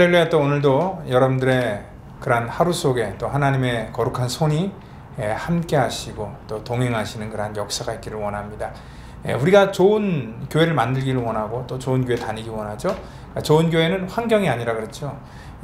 할렐루야 또 오늘도 여러분들의 그러한 하루 속에 또 하나님의 거룩한 손이 예, 함께 하시고 또 동행하시는 그러한 역사가 있기를 원합니다. 예, 우리가 좋은 교회를 만들기를 원하고 또 좋은 교회 다니기 원하죠. 그러니까 좋은 교회는 환경이 아니라 그렇죠.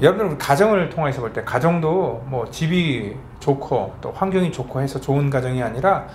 여러분 가정을 통해서 볼 때 가정도 뭐 집이 좋고 또 환경이 좋고 해서 좋은 가정이 아니라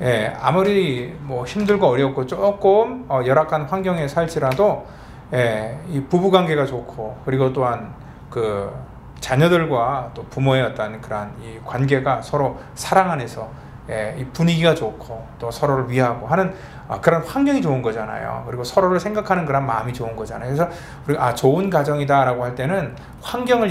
예, 아무리 뭐 힘들고 어렵고 조금 어, 열악한 환경에 살지라도 예, 이 부부 관계가 좋고 그리고 또한 그 자녀들과 또 부모의 어떤 그러한 이 관계가 서로 사랑 안에서 예, 이 분위기가 좋고 또 서로를 위하고 하는 아, 그런 환경이 좋은 거잖아요. 그리고 서로를 생각하는 그런 마음이 좋은 거잖아요. 그래서 우리가 아, 좋은 가정이다라고 할 때는 환경을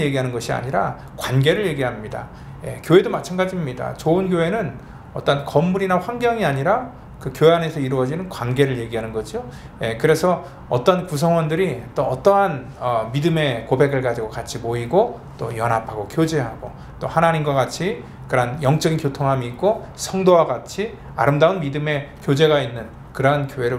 얘기하는 것이 아니라 관계를 얘기합니다. 예, 교회도 마찬가지입니다. 좋은 교회는 어떤 건물이나 환경이 아니라 그 교회 안에서 이루어지는 관계를 얘기하는 거죠. 예, 그래서 어떤 구성원들이 또 어떠한 어, 믿음의 고백을 가지고 같이 모이고 또 연합하고 교제하고 또 하나님과 같이 그러한 영적인 교통함이 있고 성도와 같이 아름다운 믿음의 교제가 있는 그러한 교회를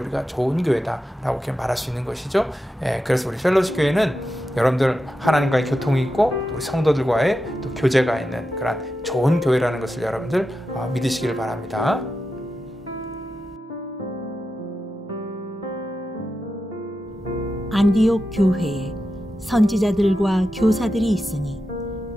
우리가 좋은 교회다라고 이렇게 말할 수 있는 것이죠. 예, 그래서 우리 펠로시 교회는 여러분들 하나님과의 교통이 있고 우리 성도들과의 또 교제가 있는 그러한 좋은 교회라는 것을 여러분들 어, 믿으시기를 바랍니다. 안디옥 교회에 선지자들과 교사들이 있으니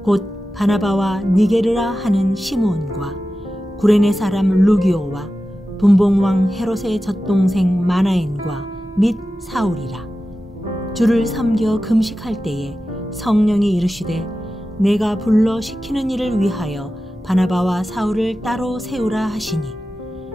곧 바나바와 니게르라 하는 시므온과 구레네 사람 루기오와 분봉왕 헤롯의 젖동생 마나엔과 및 사울이라 주를 섬겨 금식할 때에 성령이 이르시되 내가 불러 시키는 일을 위하여 바나바와 사울을 따로 세우라 하시니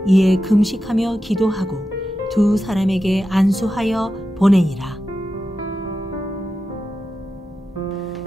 이에 금식하며 기도하고 두 사람에게 안수하여 보내니라.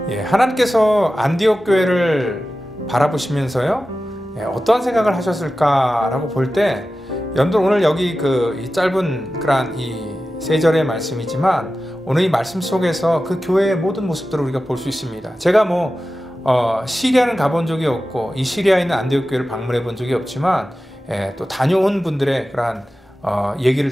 예, 하나님께서 안디옥 교회를 바라보시면서요, 예, 어떠한 생각을 하셨을까라고 볼 때, 여러분들 오늘 여기 그 짧은 그런 이 세 절의 말씀이지만 오늘 이 말씀 속에서 그 교회의 모든 모습들을 우리가 볼 수 있습니다. 제가 뭐 어, 시리아는 가본 적이 없고 이 시리아에 있는 안디옥 교회를 방문해 본 적이 없지만 예, 또 다녀온 분들의 그러한 어, 얘기를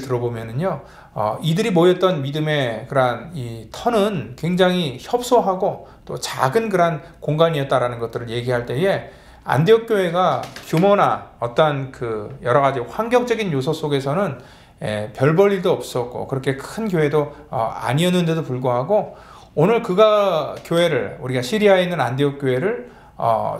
들어보면은요, 어, 이들이 모였던 믿음의 그러한 이 터는 굉장히 협소하고 또 작은 그러한 공간이었다라는 것들을 얘기할 때에 안디옥 교회가 규모나 어떠한 그 여러 가지 환경적인 요소 속에서는 예, 별볼 일도 없었고 그렇게 큰 교회도 어, 아니었는데도 불구하고 오늘 그가 교회를 우리가 시리아에 있는 안디옥 교회를 어,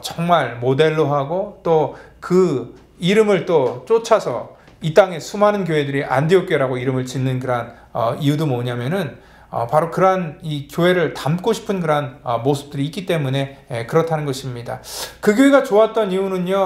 정말 모델로 하고 또 그 이름을 또 쫓아서 이 땅에 수많은 교회들이 안디옥 교회라고 이름을 짓는 그러한 어, 이유도 뭐냐면은 어, 바로 그러한 이 교회를 담고 싶은 그러한 어, 모습들이 있기 때문에 예, 그렇다는 것입니다. 그 교회가 좋았던 이유는요,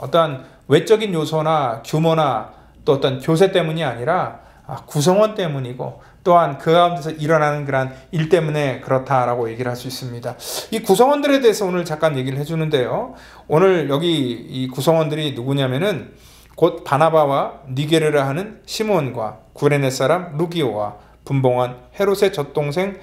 어떤 외적인 요소나 규모나 또 어떤 교세 때문이 아니라 아, 구성원 때문이고 또한 그 가운데서 일어나는 그러한 일 때문에 그렇다라고 얘기를 할 수 있습니다. 이 구성원들에 대해서 오늘 잠깐 얘기를 해주는데요. 오늘 여기 이 구성원들이 누구냐면은 곧 바나바와 니게르라 하는 시몬과 구레네 사람 루기오와 분봉한 헤롯의 젖동생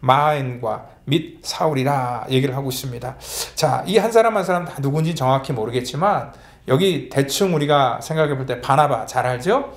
마하엔과 및 사울이라 얘기를 하고 있습니다. 자, 이 한 사람 한 사람 다 누군지 정확히 모르겠지만 여기 대충 우리가 생각해 볼 때 바나바 잘 알죠?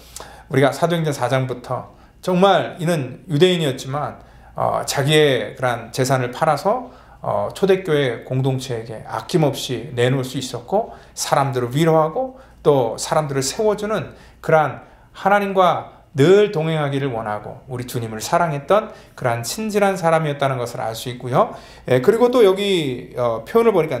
우리가 사도행전 4장부터 정말 이는 유대인이었지만 어, 자기의 그런 재산을 팔아서 어, 초대교회 공동체에게 아낌없이 내놓을 수 있었고 사람들을 위로하고 또 사람들을 세워주는 그러한 하나님과 늘 동행하기를 원하고 우리 주님을 사랑했던 그러한 친절한 사람이었다는 것을 알 수 있고요. 예, 그리고 또 여기 어, 표현을 보니까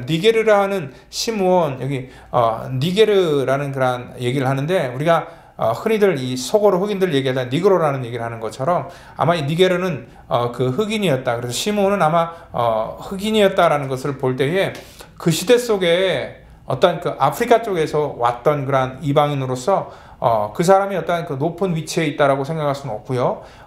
니게르라 하는 시므온 여기 어, 니게르라는 그러한 얘기를 하는데 우리가 어, 흔히들 이 속어로 흑인들 얘기하다 니그로라는 얘기를 하는 것처럼 아마 이 니게르는 어, 그 흑인이었다. 그래서 시몬은 아마 어, 흑인이었다라는 것을 볼 때에 그 시대 속에 어떤 그 아프리카 쪽에서 왔던 그러한 이방인으로서 어, 그 사람이 어떤 그 높은 위치에 있다라고 생각할 수는 없고요.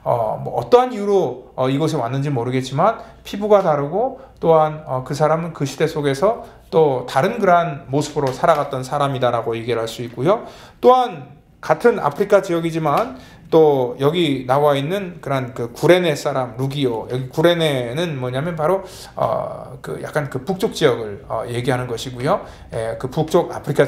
어, 뭐 어떠한 이유로 어, 이곳에 왔는지 모르겠지만 피부가 다르고 또한 어, 그 사람은 그 시대 속에서 또 다른 그러한 모습으로 살아갔던 사람이다라고 얘기를 할 수 있고요. 또한 같은 아프리카 지역이지만 또 여기 나와 있는 그런 그 구레네 사람 루기오 여기 구레네는 뭐냐면 바로 어 그 약간 그 북쪽 지역을 어 얘기하는 것이고요. 예, 그 북쪽 아프리카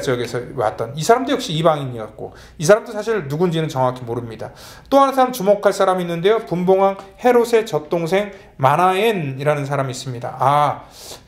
지역에서 왔던 이 사람도 역시 이방인이었고 이 사람도 사실 누군지는 정확히 모릅니다. 또 하나 사람 주목할 사람이 있는데요. 분봉왕 헤롯의 젖동생 마나엔이라는 사람이 있습니다. 아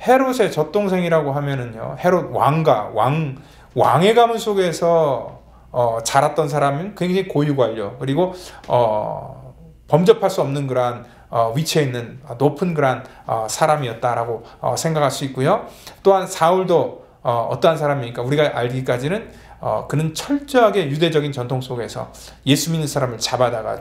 헤롯의 젖동생이라고 하면은요. 헤롯 왕가 왕 왕의 가문 속에서 어, 자랐던 사람은 굉장히 고유 관료 그리고 어, 범접할 수 없는 그러한 어, 위치에 있는 높은 그러한 어, 사람이었다라고 어, 생각할 수 있고요. 또한 사울도 어, 어떠한 사람입니까? 우리가 알기까지는 어, 그는 철저하게 유대적인 전통 속에서 예수 믿는 사람을 잡아다가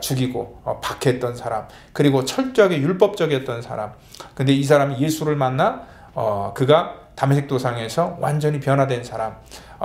죽이고 어, 박해했던 사람 그리고 철저하게 율법적이었던 사람 근데 이 사람이 예수를 만나 어, 그가 담메색 도상에서 완전히 변화된 사람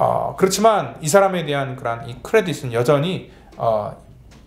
어, 그렇지만 이 사람에 대한 그러한 이 크레딧은 여전히 어,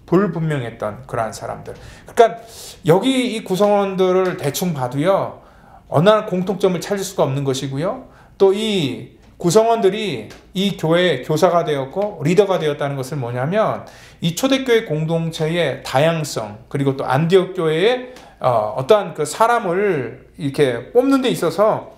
불분명했던 그러한 사람들. 그러니까 여기 이 구성원들을 대충 봐도요 어느 한 공통점을 찾을 수가 없는 것이고요. 또 이 구성원들이 이 교회 교사가 되었고 리더가 되었다는 것을 뭐냐면 이 초대교회 공동체의 다양성 그리고 또 안디옥 교회의 어, 어떠한 그 사람을 이렇게 뽑는 데 있어서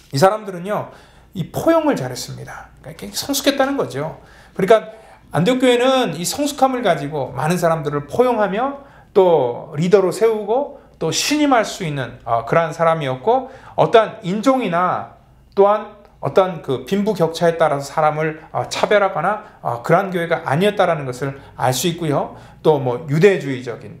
이 사람들은요 이 포용을 잘했습니다. 그러니까 성숙했다는 거죠. 그러니까 안디옥 교회는 이 성숙함을 가지고 많은 사람들을 포용하며 또 리더로 세우고 또 신임할 수 있는 어, 그러한 사람이었고 어떠한 인종이나 또한 어떤 그 빈부 격차에 따라서 사람을 어, 차별하거나 어, 그러한 교회가 아니었다라는 것을 알 수 있고요. 또 뭐 유대주의적인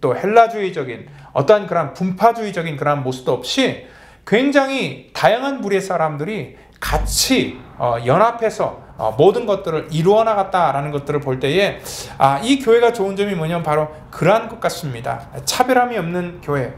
또 헬라주의적인 어떠한 그러한 분파주의적인 그러한 모습도 없이 굉장히 다양한 부류의 사람들이 같이 어, 연합해서 어, 모든 것들을 이루어 나갔다라는 것들을 볼 때에 아, 이 교회가 좋은 점이 뭐냐면 바로 그러한 것 같습니다. 차별함이 없는 교회.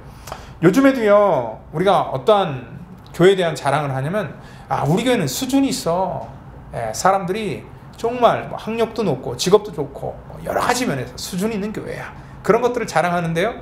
요즘에도요 우리가 어떠한 교회에 대한 자랑을 하냐면 아 우리 교회는 수준이 있어. 예, 사람들이 정말 뭐 학력도 높고 직업도 좋고 뭐 여러 가지 면에서 수준 있는 교회야. 그런 것들을 자랑하는데요.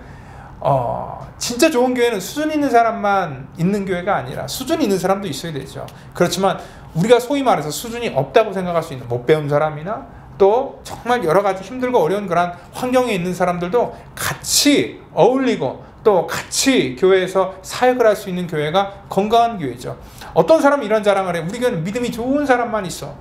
어, 진짜 좋은 교회는 수준 있는 사람만 있는 교회가 아니라 수준 있는 사람도 있어야 되죠. 그렇지만 우리가 소위 말해서 수준이 없다고 생각할 수 있는 못 배운 사람이나 또 정말 여러 가지 힘들고 어려운 그런 환경에 있는 사람들도 같이 어울리고 또 같이 교회에서 사역을 할 수 있는 교회가 건강한 교회죠. 어떤 사람이 이런 자랑을 해? 우리 교회는 믿음이 좋은 사람만 있어.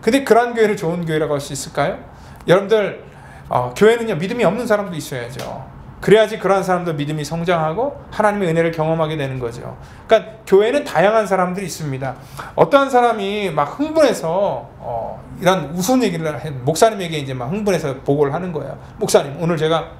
근데 그런 교회를 좋은 교회라고 할 수 있을까요? 여러분들 어, 교회는요 믿음이 없는 사람도 있어야죠. 그래야지 그러한 사람도 믿음이 성장하고 하나님의 은혜를 경험하게 되는 거죠. 그러니까 교회는 다양한 사람들이 있습니다. 어떠한 사람이 막 흥분해서 어, 이런 우스운 얘기를 해, 목사님에게 이제 막 흥분해서 보고를 하는 거예요. 목사님 오늘 제가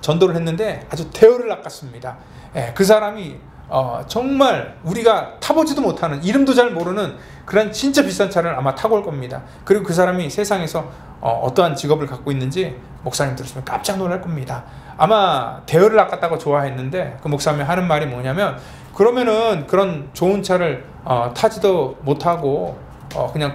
전도를 했는데 아주 대어를 낚았습니다. 예, 그 사람이 어, 정말 우리가 타보지도 못하는 이름도 잘 모르는 그런 진짜 비싼 차를 아마 타고 올 겁니다. 그리고 그 사람이 세상에서 어, 떠한 직업을 갖고 있는지 목사님 들으시면 깜짝 놀랄 겁니다. 아마 대여를 낚았다고 좋아했는데 그 목사님이 하는 말이 뭐냐면 그러면은 그런 좋은 차를 어, 타지도 못하고 어, 그냥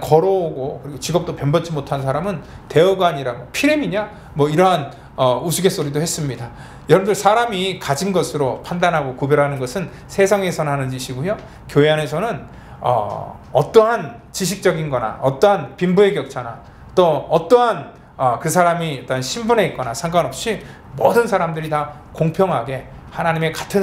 걸어오고 그리고 직업도 변변치 못한 사람은 대여가 아니라 뭐 피렘이냐 뭐 이러한 어, 우스갯소리도 했습니다. 여러분들 사람이 가진 것으로 판단하고 구별하는 것은 세상에서는 하는 짓이고요. 교회 안에서는 어, 어떠한 지식적인 거나 어떠한 빈부의 격차나 또 어떠한 어, 그 사람이 어떤 신분에 있거나 상관없이 모든 사람들이 다 공평하게 하나님의 같은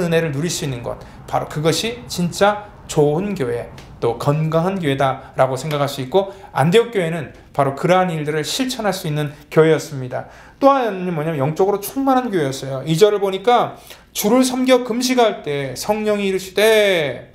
은혜를 누릴 수 있는 것 바로 그것이 진짜 좋은 교회 또 건강한 교회다라고 생각할 수 있고 안디옥 교회는 바로 그러한 일들을 실천할 수 있는 교회였습니다. 또 하나는 뭐냐면 영적으로 충만한 교회였어요. 이 절을 보니까 주를 섬겨 금식할 때 성령이 이르시되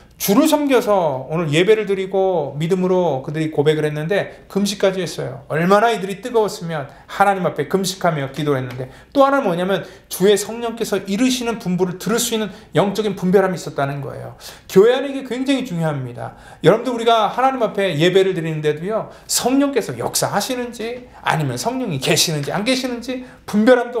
주를 섬겨서 오늘 예배를 드리고 믿음으로 그들이 고백을 했는데 금식까지 했어요. 얼마나 이들이 뜨거웠으면 하나님 앞에 금식하며 기도했는데 또 하나는 뭐냐면 주의 성령께서 이르시는 분부를 들을 수 있는 영적인 분별함이 있었다는 거예요. 교회 안에 이게 굉장히 중요합니다. 여러분들 우리가 하나님 앞에 예배를 드리는데도요. 성령께서 역사하시는지 아니면 성령이 계시는지 안 계시는지 분별함도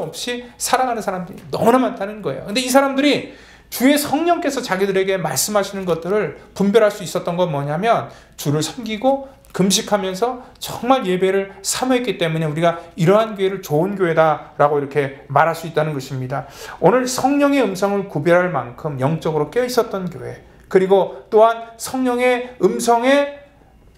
없이 살아가는 사람들이 너무나 많다는 거예요. 근데 이 사람들이 주의 성령께서 자기들에게 말씀하시는 것들을 분별할 수 있었던 건 뭐냐면 주를 섬기고 금식하면서 정말 예배를 사모했기 때문에 우리가 이러한 교회를 좋은 교회다라고 이렇게 말할 수 있다는 것입니다. 오늘 성령의 음성을 구별할 만큼 영적으로 깨어 있었던 교회 그리고 또한 성령의 음성에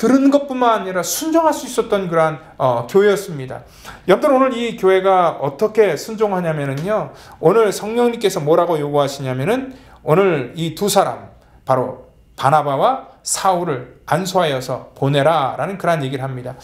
들은 것뿐만 아니라 순종할 수 있었던 그러한 어, 교회였습니다. 여러분 오늘 이 교회가 어떻게 순종하냐면은요. 오늘 성령님께서 뭐라고 요구하시냐면은 오늘 이 두 사람 바로 바나바와 사울을 안수하여서 보내라라는 그런 얘기를 합니다.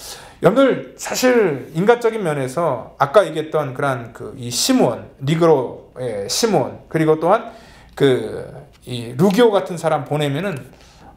여러분들 사실 인간적인 면에서 아까 얘기했던 그런 그이 시몬 니그로의 시몬 그리고 또한 그 이 루기오 같은 사람 보내면은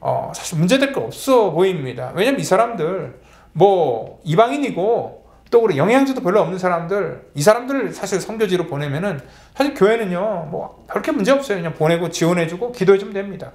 어, 사실 문제될 거 없어 보입니다. 왜냐면 이 사람들 뭐 이방인이고 또 우리 영양제도 별로 없는 사람들 이 사람들 사실 선교지로 보내면은 사실 교회는요 뭐 별게 문제 없어요. 그냥 보내고 지원해주고 기도해주면 됩니다.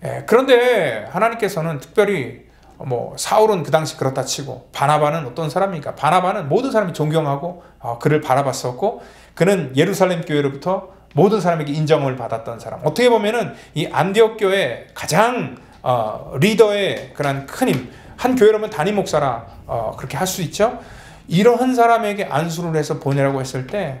예, 그런데 하나님께서는 특별히 뭐 사울은 그 당시 그렇다 치고 바나바는 어떤 사람입니까? 바나바는 모든 사람이 존경하고 어, 그를 바라봤었고 그는 예루살렘 교회로부터 모든 사람에게 인정을 받았던 사람. 어떻게 보면은 이 안디옥 교회 가장 어, 리더의 그런 큰 힘. 한 교회라면 담임 목사라 어, 그렇게 할 수 있죠. 이러한 사람에게 안수를 해서 보내라고 했을 때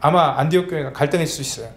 아마 안디옥 교회가 갈등했을 수 있어요.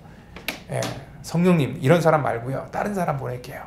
예, 성령님 이런 사람 말고요. 다른 사람 보낼게요.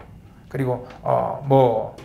그리고 어, 뭐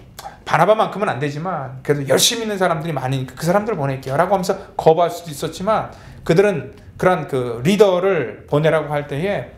바나바만큼은 안 되지만 그래도 열심히 있는 사람들이 많으니까 그 사람들 보낼게요 라고 하면서 거부할 수도 있었지만 그들은 그런 그 리더를 보내라고 할 때에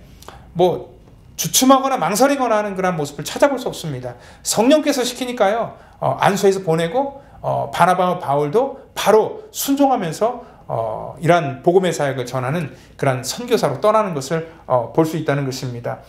뭐 주춤하거나 망설이거나 하는 그런 모습을 찾아볼 수 없습니다. 성령께서 시키니까요. 어, 안수해서 보내고 어, 바나바와 바울도 바로 순종하면서 어, 이러한 복음의 사역을 전하는 그런 선교사로 떠나는 것을 어, 볼수 있다는 것입니다.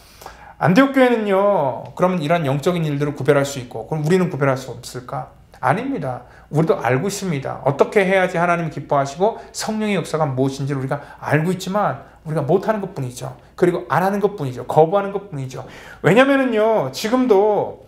안디옥 교회는요. 그러면 이러한 영적인 일들을 구별할 수 있고 그럼 우리는 구별할 수 없을까? 아닙니다. 우리도 알고 있습니다. 어떻게 해야지 하나님 기뻐하시고 성령의 역사가 무엇인지를 우리가 알고 있지만 우리가 못하는 것 뿐이죠. 그리고 안 하는 것 뿐이죠. 거부하는 것 뿐이죠. 왜냐면은요, 지금도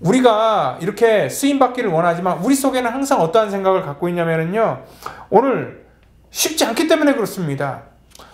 우리가 이렇게 쓰임받기를 원하지만 우리 속에는 항상 어떠한 생각을 갖고 있냐면은요, 오늘 쉽지 않기 때문에 그렇습니다.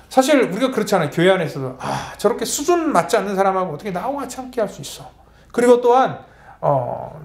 사실 우리가 그렇잖아요. 교회 안에서도, 아, 저렇게 수준 맞지 않는 사람하고 어떻게 나와 함께 할수 있어. 그리고 또한, 어,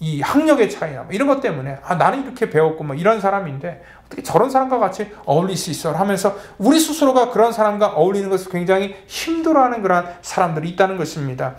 이 학력의 차이나 뭐 이런 것 때문에 아 나는 이렇게 배웠고 뭐 이런 사람인데 어떻게 저런 사람과 같이 어울릴 수 있어 하면서 우리 스스로가 그런 사람과 어울리는 것을 굉장히 힘들어하는 그런 사람들이 있다는 것입니다.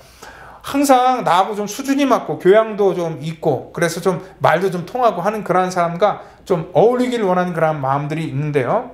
항상 나하고 좀 수준이 맞고 교양도 좀 있고 그래서 좀 말도 좀 통하고 하는 그런 사람과 좀 어울리기를 원하는 그런 마음들이 있는데요.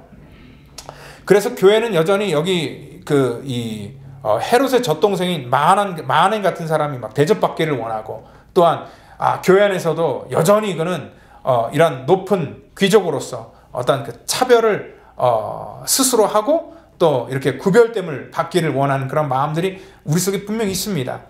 그래서 교회는 여전히 여기 그이 어, 헤롯의 젖동생인 마한 마한 같은 사람이 막 대접받기를 원하고 또한 아, 교회 안에서도 여전히 그는 어, 이런 높은 귀족으로서 어떤 그 차별을 어, 스스로 하고 또 이렇게 구별됨을 받기를 원하는 그런 마음들이 우리 속에 분명히 있습니다.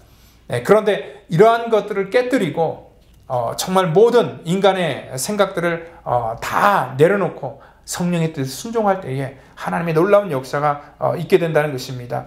네, 그런데 이러한 것들을 깨뜨리고 어, 정말 모든 인간의 생각들을 어, 다 내려놓고 성령의 뜻에 순종할 때에 하나님의 놀라운 역사가 어, 있게 된다는 것입니다.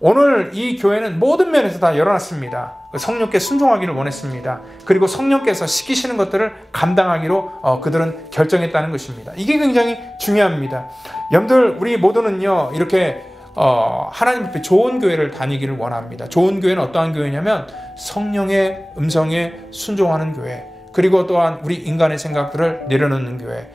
오늘 이 교회는 모든 면에서 다 열어놨습니다. 성령께 순종하기를 원했습니다. 그리고 성령께서 시키시는 것들을 감당하기로 어, 그들은 결정했다는 것입니다. 이게 굉장히 중요합니다. 여러분들 우리 모두는요 이렇게 어, 하나님 앞에 좋은 교회를 다니기를 원합니다. 좋은 교회는 어떠한 교회냐면 성령의 음성에 순종하는 교회. 그리고 또한 우리 인간의 생각들을 내려놓는 교회.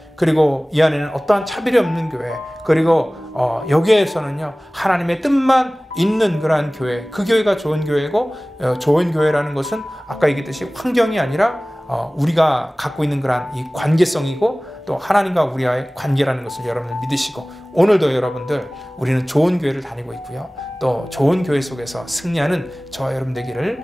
그리고 이 안에는 어떠한 차별이 없는 교회. 그리고 어, 여기에서는요 하나님의 뜻만 있는 그러한 교회. 그 교회가 좋은 교회고 어, 좋은 교회라는 것은 아까 얘기했듯이 환경이 아니라 어, 우리가 갖고 있는 그러한 이 관계성이고 또 하나님과 우리와의 관계라는 것을 여러분들 믿으시고 오늘도 여러분들 우리는 좋은 교회를 다니고 있고요. 또 좋은 교회 속에서 승리하는 저와 여러분 되기를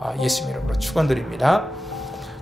어, 예수 이름으로 축원드립니다.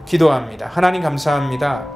기도합니다. 하나님 감사합니다.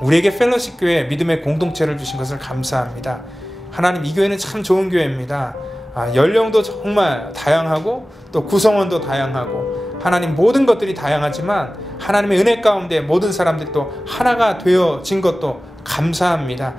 우리에게 펠로십 교회 믿음의 공동체를 주신 것을 감사합니다. 하나님 이 교회는 참 좋은 교회입니다. 아, 연령도 정말 다양하고 또 구성원도 다양하고 하나님 모든 것들이 다양하지만 하나님의 은혜 가운데 모든 사람들이 또 하나가 되어진 것도 감사합니다.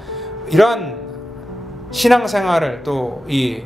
이러한 신앙생활을 또 이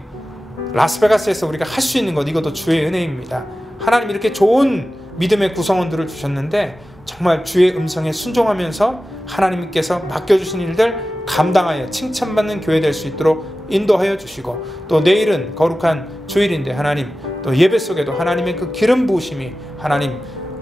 라스베가스에서 우리가 할 수 있는 것 이것도 주의 은혜입니다. 하나님 이렇게 좋은 믿음의 구성원들을 주셨는데 정말 주의 음성에 순종하면서 하나님께서 맡겨주신 일들 감당하여 칭찬받는 교회 될 수 있도록 인도하여 주시고 또 내일은 거룩한 주일인데 하나님 또 예배 속에도 하나님의 그 기름 부으심이 하나님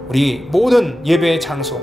우리 모든 예배의 장소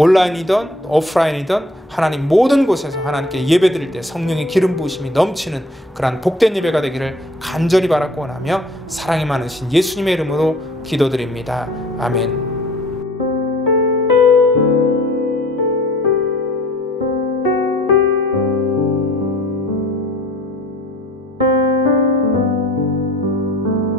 온라인이든 오프라인이든 하나님 모든 곳에서 하나님께 예배 드릴 때 성령의 기름 부으심이 넘치는 그러한 복된 예배가 되기를 간절히 바라고 원하며 사랑이 많으신 예수님의 이름으로 기도드립니다. 아멘.